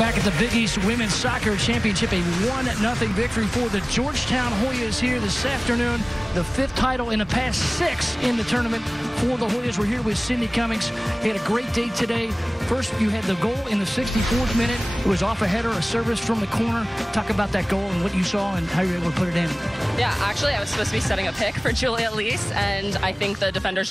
Back at the Big East Women's Soccer Championship, a 1-0 victory for the Georgetown Hoyas here this afternoon. The fifth title in the past six in the tournament for the Hoyas. We're here with Sydney Cummings. Had a great day today. First, you had the goal in the 64th minute. It was off a header, a service from the corner. Talk about that goal and what you saw and how you were able to put it in. Yeah, actually, I was supposed to be setting a pick for Julia Leas, and I think the defenders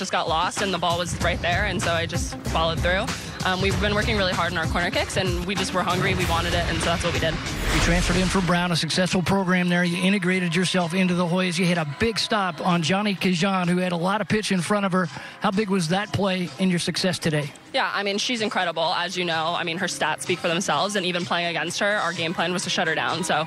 just got lost, and the ball was right there, and so I just followed through. Um, we've been working really hard on our corner kicks, and we just were hungry. We wanted it, and so that's what we did. You transferred in for Brown, a successful program there. You integrated yourself into the Hoyas. You had a big stop on Johnny Kajan, who had a lot of pitch in front of her. How big was that play in your success today? Yeah, I mean, she's incredible, as you know. I mean, her stats speak for themselves, and even playing against her, our game plan was to shut her down. So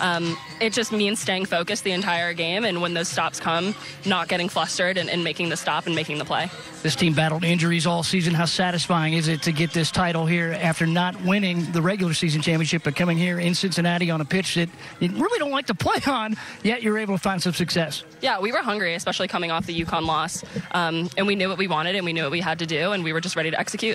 um, it just means staying focused the entire game, and when those stops come, not getting flustered and, and making the stop and making the play. This team battled injuries all season. How satisfying is it to get this title here after not winning the regular season championship, but coming here in Cincinnati on a pitch that you really don't like to play on, yet you're able to find some success? Yeah, we were hungry, especially coming off the UConn loss, um, and we knew what we wanted and we knew what we had to do, and we were just ready to execute,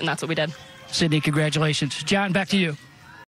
and that's what we did. Sydney, congratulations. John, back to you.